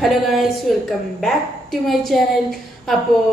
Hello guys welcome back to my channel അപ്പോൾ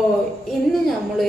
ഇന്ന് നമ്മൾ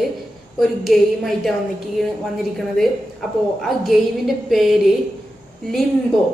ഒരു ഗെയിമായിട്ടാണ് വന്നിരിക്ക വന്നിരിക്കുന്നത് അപ്പോൾ ആ ഗെയിമിന്റെ പേര് ലിംബോ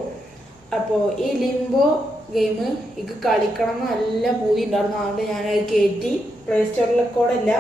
അപ്പോൾ ഈ ലിംബോ ഗെയിം എനിക്ക് കളിക്കണം എന്ന് നല്ല പൂതി ഉണ്ടായിരുന്നു. അതുകൊണ്ട് ഞാനത് കയറ്റി പ്ലേ സ്റ്റോറിലൊക്കെ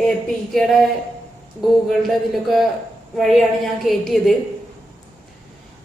എ പി കെയുടെ ഗൂഗിളിന്റെ ഇതിലൊക്കെ വഴിയാണ് ഞാൻ കയറ്റിയത്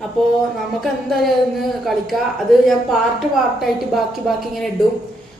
അപ്പോൾ നമുക്ക് എന്തായാലും ഒന്ന് കളിക്കാം. അത് ഞാൻ പാർട്ട് പാർട്ടായിട്ട് ബാക്കി ബാക്കി ഇങ്ങനെ ഇടും.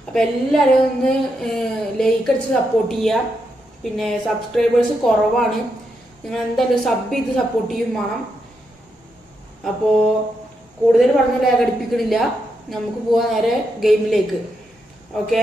അപ്പോൾ എല്ലാവരും ഒന്ന് ലൈക്ക് അടിച്ച് സപ്പോർട്ട് ചെയ്യുക പിന്നെ സബ്സ്ക്രൈബേഴ്സ് കുറവാണ്. നിങ്ങൾ എന്തായാലും സബ് ചെയ്ത് സപ്പോർട്ട് ചെയ്യും വേണം. അപ്പോൾ കൂടുതൽ പറഞ്ഞ ലാഗ് അടിപ്പിക്കണില്ല. നമുക്ക് പോകാൻ നേരെ ഗെയിമിലേക്ക് ഓക്കെ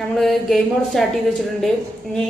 നമ്മൾ ഗെയിം അവിടെ സ്റ്റാർട്ട് ചെയ്ത് വെച്ചിട്ടുണ്ട്. ഇനി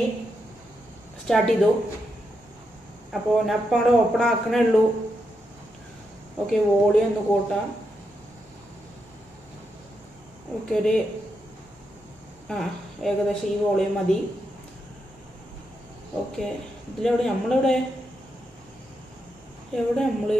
സ്റ്റാർട്ട് ചെയ്തു. അപ്പോൾ ഞാൻ അപ്പം അവിടെ ഓപ്പൺ ആക്കണേ ഉള്ളൂ. ഓക്കെ വോളിയം ഒന്ന് കൂട്ടാം. ഓക്കെ ഒരു ആ ഏകദേശം ഈ വോളിയം മതി. ഓക്കെ ഇതിലെവിടെ നമ്മളെവിടെ? എവിടെ നമ്മൾ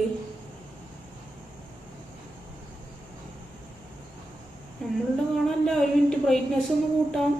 നമ്മളുടെ കാണാനല്ല ഒരു മിനിറ്റ് ബ്രൈറ്റ്നെസ് ഒന്ന് കൂട്ടാം.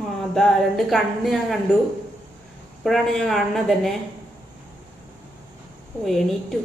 ആ അതാ രണ്ട് കണ്ണ് ഞാൻ കണ്ടു. ഇപ്പോഴാണ് ഞാൻ കാണുന്നത് തന്നെ. ഓ എണീറ്റു.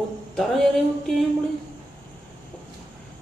ഒത്ര ചെറിയ കുട്ടിയെ നമ്മൾ.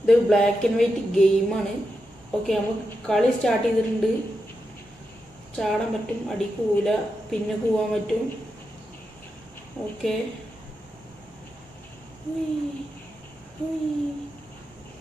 ഇത് ബ്ലാക്ക് ആൻഡ് വൈറ്റ് ഗെയിമാണ് ഓക്കെ നമ്മൾ കളി സ്റ്റാർട്ട് ചെയ്തിട്ടുണ്ട്. ചാടാൻ പറ്റും അടി പോവില്ല പിന്നെ പോവാൻ പറ്റും. ഓക്കെ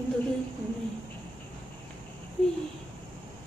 എന്തത്?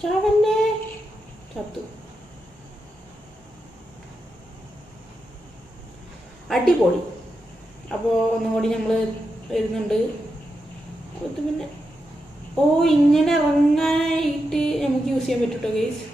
ചാവല്ലേ ചത്തു. അടിപൊളി. അപ്പോൾ ഒന്നും കൂടി നമ്മൾ വരുന്നുണ്ട്. പിന്നെ ഓ ഇങ്ങനെ ഇറങ്ങാനായിട്ട് നമുക്ക് യൂസ് ചെയ്യാൻ പറ്റൂട്ടോ ഗൈസ്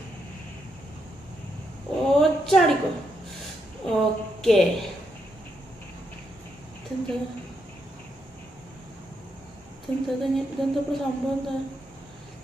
ഓ ചാടിക്കോ ഓക്കെ. ഇതെന്താ? ഇതെന്താ? ഇതെന്താ സംഭവം എന്താ?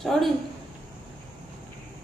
ചാടി.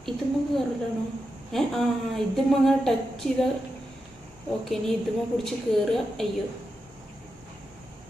ഇതുമ്മ കയറില്ലാണോ ഏ? ആ ഇതുമ്മ അങ്ങനെ ടച്ച് ചെയ്ത ഓക്കെ ഇനി ഇതുമ്മ പിടിച്ച് കയറുക അയ്യോ.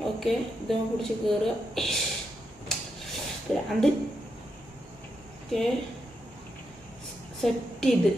ഓക്കെ ഇതുമ്മ പിടിച്ച് കയറുക അത്. ഓക്കെ സെറ്റ് ചെയ്ത്.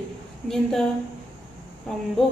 ഇനി എന്താ? അമ്പോ.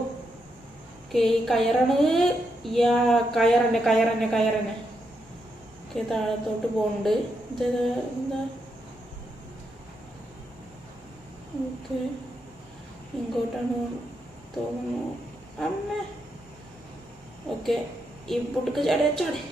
ഓക്കെ ഈ കയറാണ്. യാ കയറന്നെ കയറന്നെ കയറന്നെ. ഓക്കെ താഴത്തോട്ട് പോകുന്നുണ്ട് ഇത് എന്താ ഓക്കെ. ഇങ്ങോട്ടാണ് തോന്നുന്നു. അമ്മ. ഓക്കെ. ഈ പൊട്ടുക്ക് ചാടിയ ചാടി.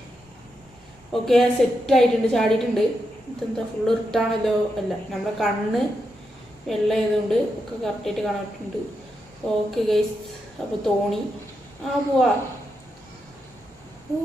ഓക്കെ സെറ്റ് ആയിട്ടുണ്ട് ചാടിയിട്ടുണ്ട്. ഇതെന്താ ഫുള്ള് ഇട്ടാണല്ലോ അല്ല നമ്മുടെ കണ്ണ് വെള്ള ആയതുകൊണ്ട് ഒക്കെ കറക്റ്റായിട്ട് കാണാൻ പറ്റുന്നുണ്ട് ഓക്കെ ഗൈസ് അപ്പോൾ തോണി. ആ പോവാ. ഓ.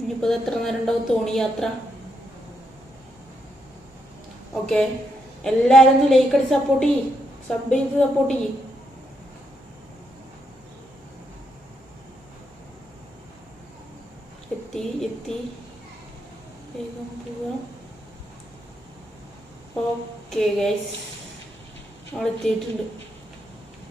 ഇനിയിപ്പോൾ എത്ര നേരം ഉണ്ടാവും തോണി യാത്ര? ഓക്കെ. എല്ലാവരും ഒന്ന് ലൈക്ക് അടിച്ച് സപ്പോർട്ട് ചെയ്യ്. സബ് ചെയ്ത് സപ്പോർട്ട് ചെയ്യ്. എത്തി എത്തി. വേഗം പോവാം. ഓക്കെ ഗൈസ് നമ്മൾ എത്തിയിട്ടുണ്ട്.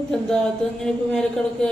ഇതെന്താ? അതെങ്ങനെ ഇപ്പോൾ മേലെ കിടക്കുക?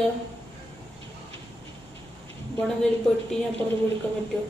ഇവിടെ എന്തെങ്കിലും പെട്ടി അപ്പുറത്ത് വിളിക്കാൻ പറ്റുമോ?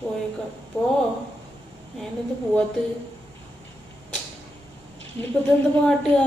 പോയേക്കാം. പോ. ഞാനെന്ത് പോവാത്ത്. ഇനിയിപ്പോ ഇതെന്ത് പാട്ടുക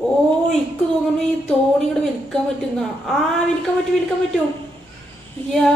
ഓ ഇക്ക് തോന്നുന്നു ഈ തോണി കൂടെ വിൽക്കാൻ പറ്റുന്ന. ആ വിൽക്കാൻ പറ്റും വിൽക്കാൻ പറ്റും. യാ.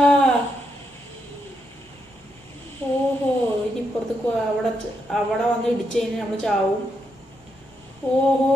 ഓഹോ ഇനി ഇപ്പുറത്തേക്ക് അവിടെ അവിടെ വന്ന് ഇടിച്ചു കഴിഞ്ഞാൽ നമ്മൾ ചാവും. ഓഹോ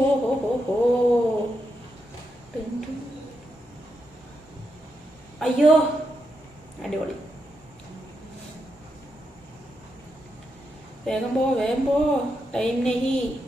ഹോ ഹോ ഹോ ഹോ. അയ്യോ അടിപൊളി. വേഗം പോ വേഗം പോ ടൈം നഹി.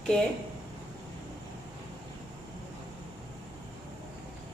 ഓക്കെ.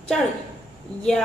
ചാടി. യാ.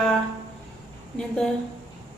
ഇനിയെന്താ?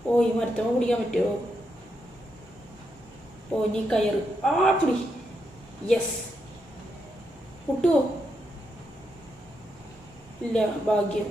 ഓ ഈ മരത്തമ്മ പിടിക്കാൻ പറ്റുമോ ഓ നീ കയറ്. ആ പിടി. യെസ് പൊട്ടുവോ ഇല്ല ഭാഗ്യം.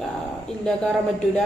കാ- ഇല്ല കയറാൻ പറ്റൂല.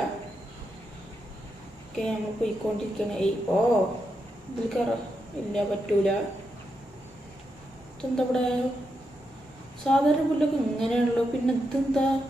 ഓക്കെ നമ്മൾ പോയിക്കൊണ്ടിരിക്കണേ. ഓ ഇതിൽ കയറാം ഇല്ല പറ്റൂല. ഇതെന്താ ഇവിടെ? സാധാരണ പുല്ലൊക്കെ ഇങ്ങനെയാണല്ലോ. പിന്നെ ഇതെന്താ?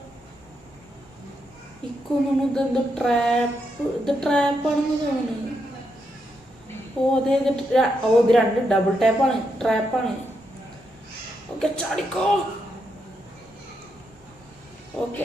ഇക്കൊന്നും ഇതെന്താ ട്രാപ്പ് ഇത് ട്രാപ്പാണെന്ന് തോന്നുന്നു. ഓ അതെ ഓ ഇത് രണ്ട് ഡബിൾ ടാപ്പാണ്. ട്രാപ്പാണ്. ഓക്കെ ചാടിക്കോ. ഓക്കെ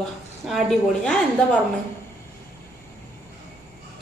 വാ. അടിപൊളി. ഞാൻ എന്താ പറഞ്ഞു?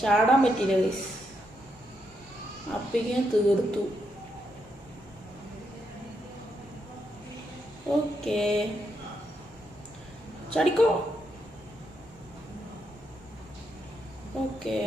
ചാടാൻ പറ്റിയില്ല ഗൈസ് അപ്പിങ്ങനെ തീർത്തു. ഓക്കെ ചാടിക്കോ. ഓക്കെ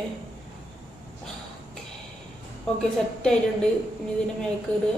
ഓക്കെ സെറ്റ് ആയിട്ടുണ്ട്. ഇനി ഇതിന് കയറുക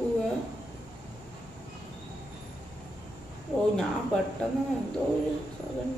പോവുക. ഓ ഞാൻ പെട്ടെന്ന് എന്തോ ഒരു സാധനം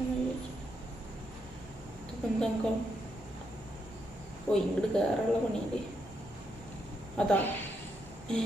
ഓ ഇങ്ങോട്ട് കയറുള്ള പണിയല്ലേ? അതാ. ഏ?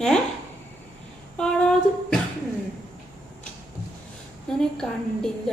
ഏ? ആടാത് ഞാൻ കണ്ടില്ല.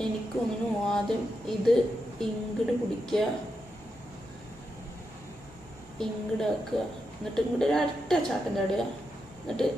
എനിക്കൊന്നും ആദ്യം ഇത് ഇങ്ങോട്ട് പിടിക്കുക ഇങ്ങോട്ട് എന്നിട്ട് ഇങ്ങോട്ട് ഒരു അരട്ട ചാട്ടം ചാടുക എന്നിട്ട്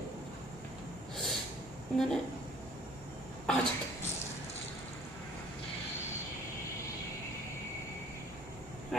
ഇങ്ങനെ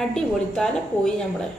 അടിപൊളി. തല പോയി നമ്മളെ.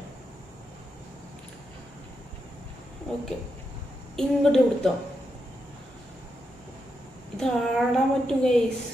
ഓക്കെ. ഇങ്ങോട്ട് കൊടുത്തോ. ഇതാടാൻ പറ്റും ഗൈസ്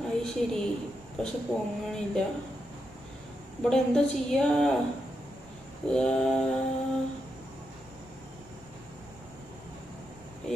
അത് ശരി പക്ഷെ പൊങ്ങണില്ല. ഇവിടെ എന്താ ചെയ്യാ.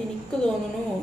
എനിക്ക് തോന്നുന്നു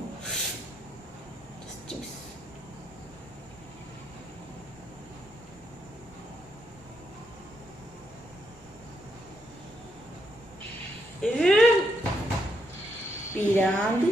പിരാന്തി.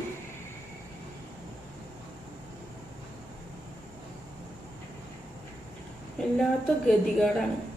എല്ലാത്ത ഗതികേടാണ്.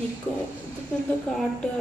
നിക്കോ? ഇതിപ്പോ എന്താ കാട്ടുക?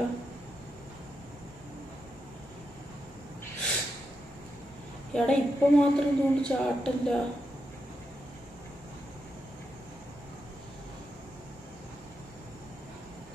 എടാ ഇപ്പൊ മാത്രം ഇതുകൊണ്ട് ചാട്ടല്ല.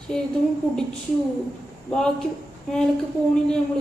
ശരി ഇതും കുടിച്ചു. ബാക്കി മേലക്ക് പോണില്ല നമ്മൾ?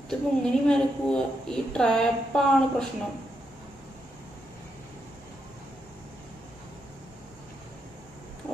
ഇതിപ്പോ ഇങ്ങനെ മേലക്ക് പോവാ. ഈ ട്രാപ്പാണ് പ്രശ്നം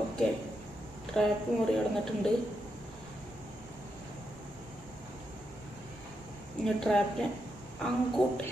ഓക്കെ ട്രാപ്പ് മറികടന്നിട്ടുണ്ട് ഇനി ട്രാപ്പിനെ അങ്ങോട്ട്.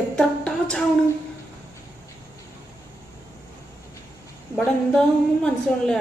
എത്ര ടാച്ചാണ് ഇവിടെ എന്താണെന്നും മനസ്സിലാവില്ല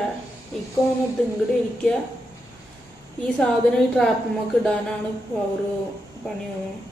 ഇക്കോ ഇത് ഇങ്ങോട്ട് ഇരിക്കുക ഈ സാധനം ഈ ട്രാപ്പുമ്മക്ക് ഇടാനാണ് പവർ പണി തോന്നുന്നു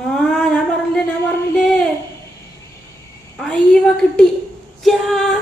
ആ ഞാൻ പറഞ്ഞില്ലേ ഞാൻ പറഞ്ഞില്ലേ? അയ്യവ കിട്ടി.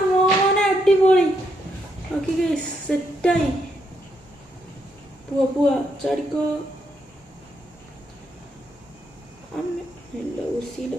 മോനെ അടിപൊളി. ഓക്കെ സെറ്റായി പോവാ പോവാ ചാടിക്കോ. അമ്മ ഇല്ല ഉസിയില്ല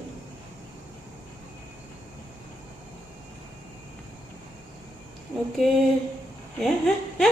ഓക്കേ ഏ ഏ ഏ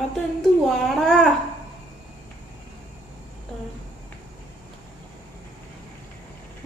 അതെന്ത് വാടാ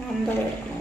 എന്താ കിടക്കണോ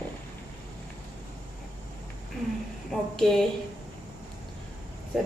ഓക്കെ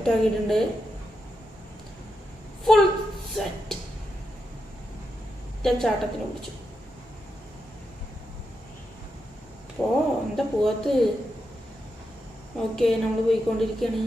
സെറ്റാക്കിയിട്ടുണ്ട്. ഫുൾ സെറ്റ് ഞാൻ ചാട്ടത്തിന് പിടിച്ചു ഓ എന്താ പോവാത്ത്? ഓക്കെ നമ്മൾ പോയിക്കൊണ്ടിരിക്കുകയാണ്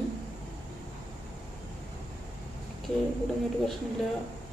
ഓക്കെ ഇവിടെ ഒന്നും ഒരു പ്രശ്നമില്ല.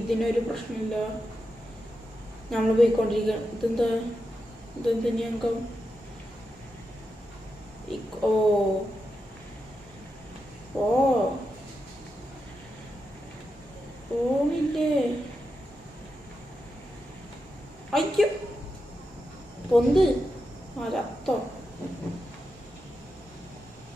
ഇതിനൊരു പ്രശ്നമില്ല. നമ്മൾ പോയിക്കൊണ്ടിരിക്കുകയാണ് ഇതെന്താ? ഇതെന്തിനി അംഗം? ഓ ഓ അയ്യോ. പൊന്ത്. ആ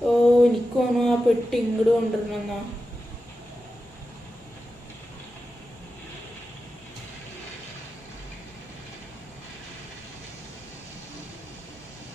ഓ എനിക്ക് ആ പെട്ടി ഇങ്ങോട്ട് കൊണ്ടിരുന്നെന്നാ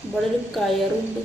ഇവിടെ ഒരു കയറുണ്ട്.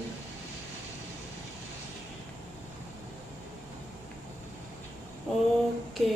ഓക്കെ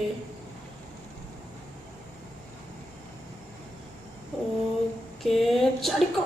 ഓക്കെ ചടിക്കോ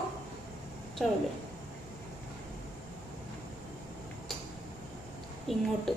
ചാവില്ലേ ഇങ്ങോട്ട്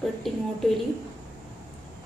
പെട്ടി ഇങ്ങോട്ട് വലി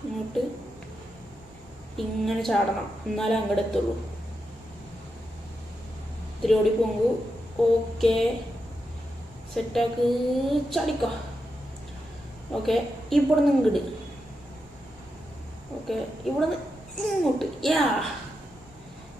ഇങ്ങോട്ട് ഇങ്ങനെ ചാടണം. എന്നാലേ അങ്ങോട്ട് എത്തുള്ളൂ. ഇത്തിരി ഓടി പോങ്കു. ഓക്കെ. സെറ്റാക്ക് ചടിക്ക ഓക്കെ ഇവിടെ നിന്ന് ഇങ്ങോട്ട് ഓക്കെ ഇവിടെ നിന്ന് ഇങ്ങോട്ട്. യാ.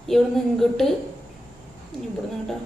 ഇവിടെ നിന്ന് ഇങ്ങോട്ട്. ഇവിടെ നിന്ന് കേട്ടോ.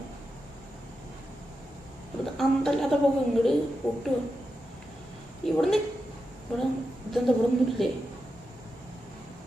ഇവിടുന്ന് അന്തല്ലാത്ത പോക്ക് ഇങ്ങോട്ട് ഒട്ടു ഇവിടുന്ന് ഇവിടെ ഇതെന്താ ഇവിടെ ഒന്നുമില്ലേ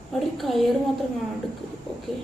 അവിടെ ഒരു കയറ് മാത്രം കാണാണ്ടിക്ക് ഓക്കെ.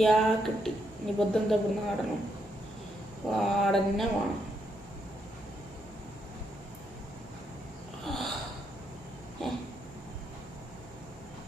യാ കിട്ടി. ഇനിയിപ്പോൾ ബുദ്ധം ഇവിടുന്ന് ആടണം പാടന്നെ വേണം.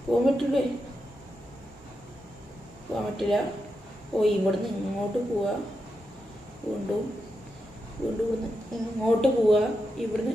പോകാൻ പറ്റൂലേ. പോകാൻ പറ്റില്ല ഓ ഇവിടുന്ന് ഇങ്ങോട്ട് പോവാ. വീണ്ടും വീണ്ടും ഇവിടുന്ന് ഇങ്ങോട്ട് പോവാ. ഇവിടുന്ന്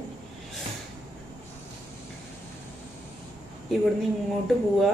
ഇവിടുന്ന് ഇങ്ങോട്ട് പോവാ.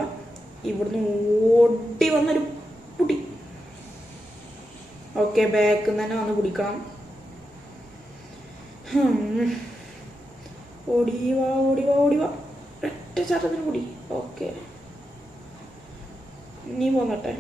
ഇവിടുന്ന് ഓടി വന്നൊരു പുടി ഓക്കെ ബാക്ക് തന്നെ വന്ന് പിടിക്കണം ഓടിവാ ഓടിവാ ഓടിവാ ഒറ്റ ചാട്ടത്തിന് കൂടി. ഓക്കെ നീ പോന്നട്ടെ.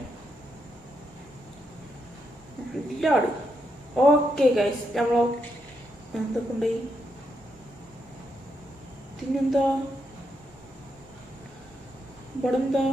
ഇല്ലാട് ഓക്കെ ഗൈസ് നമ്മളോ എന്താ കൊണ്ടുപോയി പിന്നെന്താ ഇവിടെ എന്താ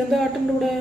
ഇതെന്താ കാട്ടുണ്ട് ഇവിടെ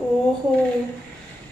ഓഹോ.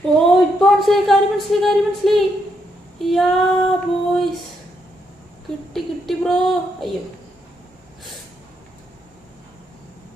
ഓ ഇപ്പൊ മനസ്സിലായി കാര്യം മനസ്സിലായി കാര്യം മനസ്സിലായി. Ya boys. കിട്ടി കിട്ടി ബ്രോ. അയ്യോ.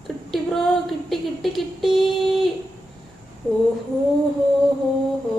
കിട്ടി ബ്രോ കിട്ടി കിട്ടി കിട്ടി. ഓഹോ ഹോ ഹോ ഹോ.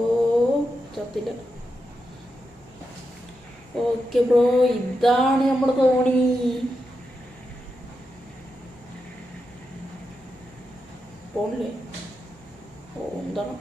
ചത്തില്ല. ഓക്കെ ബ്രോ ഇതാണ് നമ്മുടെ തോണി പോണില്ലേ ഓ എന്താണ്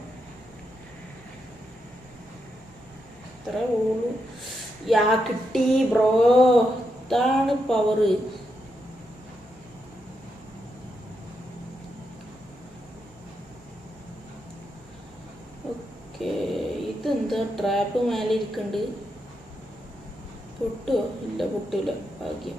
ഇത്ര പോളൂ യാ കിട്ടി ബ്രോ. ഇതാണ് പവറ് ഓക്കെ ഇതെന്താ? ട്രാപ്പ് മേലെ ഇരിക്കുന്നുണ്ട് പൊട്ടുവോ? ഇല്ല പൊട്ടില്ല ഭാഗ്യം.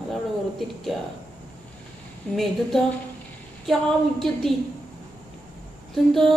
അതവിടെ വെറുതെ ഇരിക്കുക ഇതെന്താ? യാ ഉയ്യത്തി ഇതെന്താ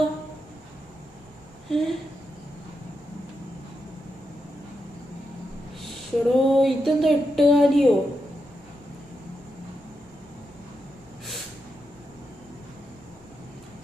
ഷെടോ ഇതെന്താ എട്ടുകാലിയോ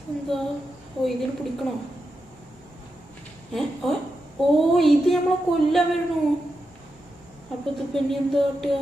എന്താ ഓ ഇതിന് പിടിക്കണോ? ഏ? ഓ ഇത് നമ്മളെ കൊല്ലാൻ വരണോ? അപ്പൊ ഇത് പിന്നെ എന്താ കാട്ടുക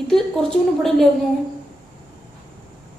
ഇത് കുറച്ചുകൂടി ഇവിടെ ഇല്ലായിരുന്നു?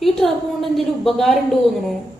ഈ ട്രാപ്പ് കൊണ്ട് എന്തെങ്കിലും ഉപകാരം ഉണ്ടോ തോന്നുന്നു?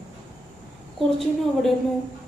കുറച്ചുകൂടി അവിടെ ആയിരുന്നു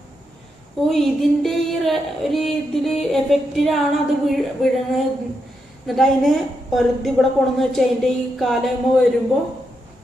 ഓ ഇതിന്റെ ഈ ഒരു ഇതിൽ എഫക്റ്റിലാണ് അത് വീഴ- വീഴണത്. എന്നിട്ട് അതിനെ ഒരതി ഇവിടെ കൊണ്ടെന്ന് വെച്ചാൽ അതിന്റെ ഈ കാലമ്മ വരുമ്പോൾ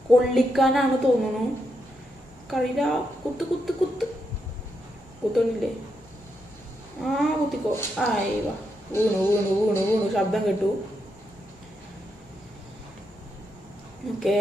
കൊള്ളിക്കാനാണ് തോന്നുന്നു. കഴിയില്ല കുത്ത് കുത്ത് കുത്ത്. കുത്തണില്ലേ ആ കുത്തിക്കോ. ആ വീണു വീണു വീണു വീണു. ശബ്ദം കേട്ടു. ഓക്കെ.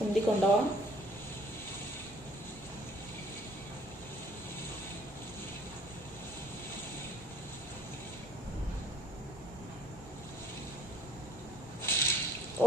ഉന്തിക്കൊണ്ടോവാം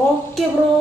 ഓക്കെ ബ്രോ.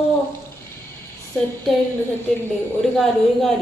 സെറ്റ് ആയിട്ടുണ്ട് സെറ്റ് ഉണ്ട് ഒരു കാൽ ഒരു കാൽ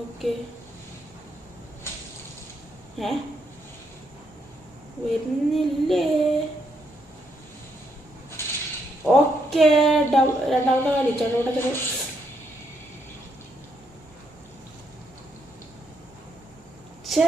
ഓക്കെ ഏ വരുന്നില്ലേ ഓക്കെ രണ്ടാമത്തെ കാലി ചെറുവിടെ ചെറു ഛേ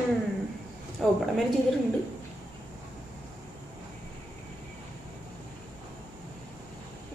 ഉം. ഓ ഇവിടെ മേലെ ചെയ്തിട്ടുണ്ട്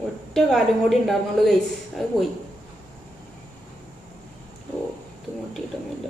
ഒറ്റ കാലും കൂടി ഉണ്ടായിരുന്നുള്ളൂ ഗൈസ് അത് പോയി. ഓ ഇത് മുട്ടിയിട്ടൊന്നുമില്ല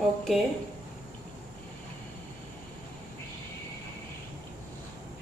ഓക്കെ.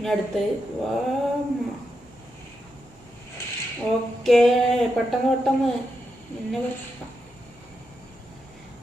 അടുത്ത് ഓക്കെ പെട്ടെന്ന് പെട്ടെന്ന്.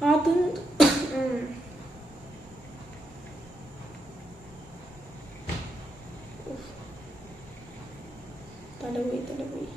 അത് ഉം. ഉഫ്. തല പോയി തല പോയി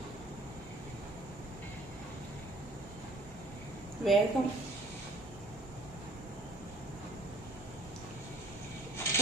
വേഗം.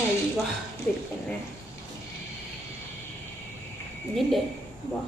അയ്യ ഇതിരിക്കന്നെ. വാ.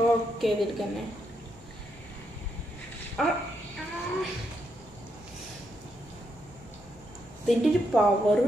ഓക്കെ ഇതിരിക്കന്നെ. ഇതിന്റെ ഒരു പവർ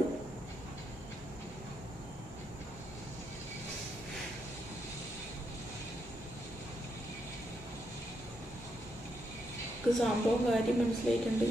സംഭവം കാര്യം മനസ്സിലായിട്ടുണ്ട്.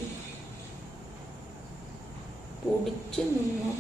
പൊടിച്ചു നിന്നോ?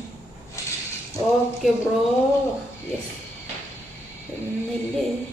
Okay bro. യെസ് എന്നില്ലേ?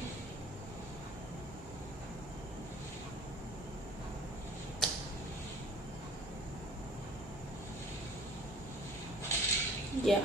യാ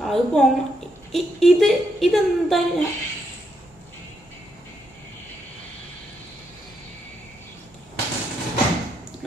അത് പോണം. ഇത് ഇതെന്താ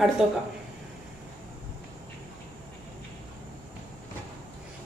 അടുത്തോക്കാം.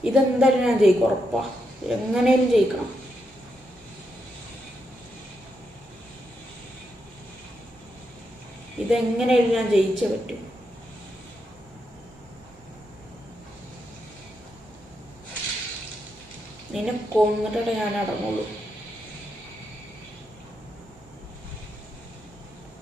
ഇതെന്തായാലും ഞാൻ ജയിക്കും ഉറപ്പാ. എങ്ങനെയും ജയിക്കണം. ഇതെങ്ങനെയും ഞാൻ ജയിച്ചേ പറ്റൂ. നിന്നെ കൊന്നിട്ടേ ഞാൻ അടങ്ങുള്ളൂ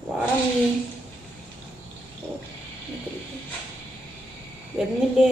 വാടാ നീ ഓ, നിക്ക്. വരുന്നില്ലേ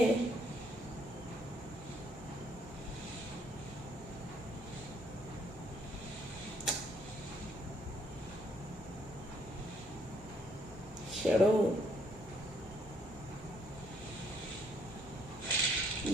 ഷെടോ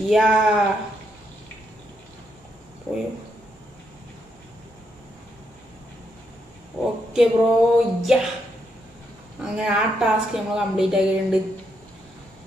യാ പോയോ ഓക്കെ ബ്രോ യാ അങ്ങനെ ആ ടാസ്ക് നമ്മൾ കംപ്ലീറ്റ് ആക്കിയിട്ടുണ്ട്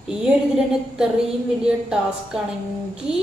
ഈ ഒരു ഇതിൽ തന്നെ ഇത്രയും വലിയ ടാസ്ക് ആണെങ്കിൽ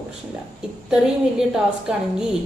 പ്രശ്നമില്ല. ഇത്രയും വലിയ ടാസ്ക് ആണെങ്കിൽ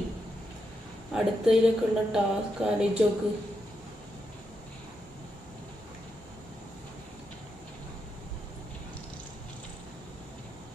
അടുത്തതിലേക്കുള്ള ടാസ്ക് ആലോചിച്ച് നോക്ക്.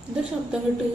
എന്തൊരു ശബ്ദം കിട്ടു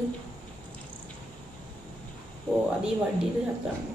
ഓ അത് ഈ വണ്ടിയുടെ ശബ്ദമാണ്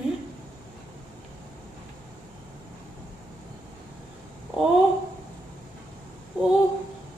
ഏ? ഓ ഓ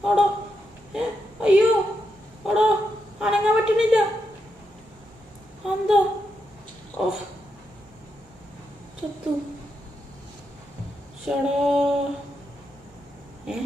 ആടോ ഏ അയ്യോ ആടോ അനങ്ങാൻ പറ്റുന്നില്ല എന്താ ഓ ചത്തു ഷടാ ഏ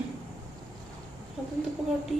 അതെന്തൊക്കെ കാട്ടി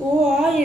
ഓ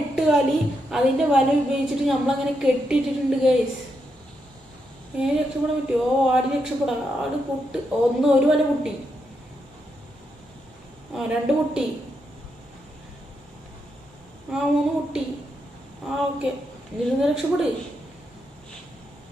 ആ എട്ട് കാലി അതിന്റെ വല ഉപയോഗിച്ചിട്ട് നമ്മളങ്ങനെ കെട്ടിയിട്ടിട്ടുണ്ട് ഗൈസ് ഏ രക്ഷപ്പെടാൻ പറ്റുമോ ഓ ആടി രക്ഷപ്പെടാം ആട് പൊട്ട്. ഒന്ന് ഒരു വല പൊട്ടി. ആ രണ്ട് പൊട്ടി. ആ മൂന്ന് പൊട്ടി. ആ ഓക്കെ ഇരുന്ന് രക്ഷപ്പെട്.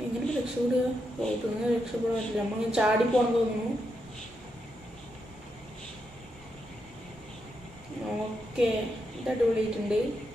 എങ്ങനെ രക്ഷപ്പെടുക? ഇതൊന്നും രക്ഷപ്പെടാൻ പറ്റില്ല. നമ്മളിങ്ങനെ ചാടി പോകണം തോന്നുന്നു. ഓക്കെ ഇത് അടിപൊളിയായിട്ടുണ്ട്.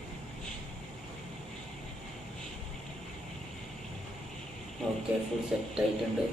ഓക്കെ ഫുൾ സെറ്റായിട്ടുണ്ട്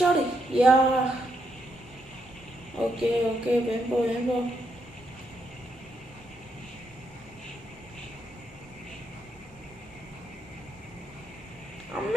ചോടി. യാ. ഓക്കെ ഓക്കെ പോ വേമ്പോ അമ്മ.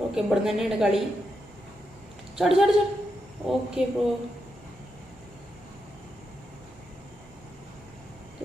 ഓക്കെ ഇവിടെ തന്നെയാണ് കളി. ചാടി ചാടി ചാടി. ഓക്കെ ബ്രോ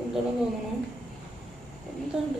എന്താണെന്ന് തോന്നണു. എന്തുണ്ട്?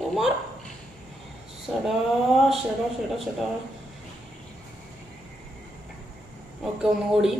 ഓമാർ? ഷടാ ഷടാ ഷടാ ഷടാ. ഒക്കെ ഒന്നുകൂടി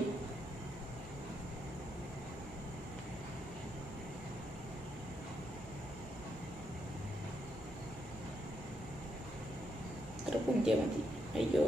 ഇത്ര കുന്തിയാ മതി അയ്യോ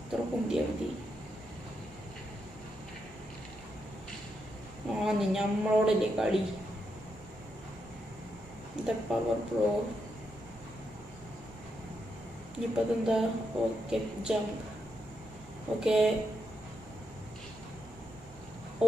ഇത്ര കുന്തിയാ മതി ആ ഞമ്മളോടല്ലേ കളി? The power pro. ഇനിയിപ്പോൾ അതെന്താ? Okay jump. ഓക്കെ.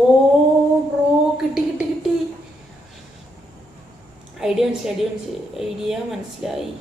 ഓ ബ്രോ കിട്ടി കിട്ടി കിട്ടി. ഐഡിയ മനസ്സിലായി ഐഡിയ മനസ്സിലായി ഐഡിയ മനസ്സിലായി.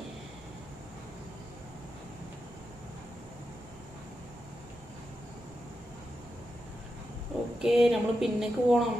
ഓക്കെ നമ്മൾ പിന്നേക്ക് പോണം.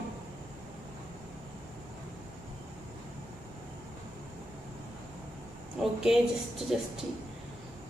ഓക്കെ ജസ്റ്റ് ജസ്റ്റ്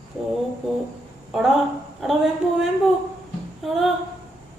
പോ പോ അടാ അടാ വേമ്പോ വേമ്പോ അടാ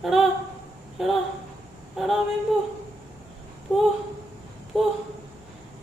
അടാ എടാ എടാ വേമ്പോ പോ പോ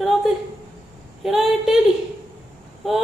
എടാ അത് എടാ എട്ടേലി ഓ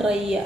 ഒന്നും കൂടി ട്രൈ ചെയ്യാ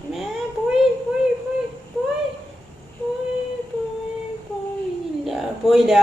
അമ്മേ, പോയി പോയി പോയി പോയി പോയി പോയി പോയില്ല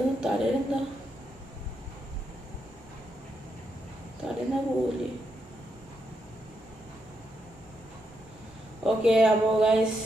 ഇത് തലയിലെന്താ തലേന്നാ പോവില്ലേ ഓക്കെ അപ്പോൾ ഗൈസ്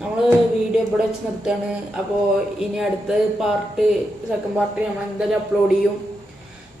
നമ്മൾ വീഡിയോ ഇവിടെ വെച്ച് നിർത്തുകയാണ്. അപ്പോൾ ഇനി അടുത്ത പാർട്ട് സെക്കൻഡ് പാർട്ട് നമ്മൾ എന്തായാലും അപ്ലോഡ് ചെയ്യും.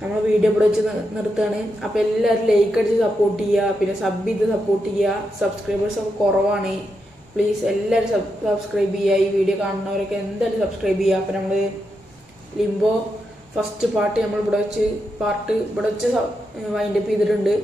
നമ്മൾ വീഡിയോ ഇവിടെ വെച്ച് നിർത്തുകയാണ്. അപ്പോൾ എല്ലാവരും ലൈക്ക് അടിച്ച് സപ്പോർട്ട് ചെയ്യുക. പിന്നെ സബ് ചെയ്ത് സപ്പോർട്ട് ചെയ്യുക. സബ്സ്ക്രൈബേഴ്സ് ഒക്കെ കുറവാണ്. പ്ലീസ് എല്ലാവരും സബ്സ്ക്രൈബ് ചെയ്യുക. ഈ വീഡിയോ കാണുന്നവരൊക്കെ എന്തായാലും സബ്സ്ക്രൈബ് ചെയ്യുക. അപ്പോൾ നമ്മൾ ലിംബോ ഫസ്റ്റ് പാർട്ട് നമ്മൾ ഇവിടെ വെച്ച് പാർട്ട് ഇവിടെ വെച്ച് വൈൻഡ് അപ്പ് ചെയ്തിട്ടുണ്ട്.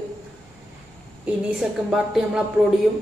ഇനി സെക്കൻഡ് പാർട്ട് നമ്മൾ അപ്ലോഡ് ചെയ്യും.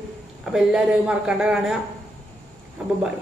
അപ്പോൾ എല്ലാവരും മറക്കാണ്ട് കാണുക. അപ്പോൾ ബൈ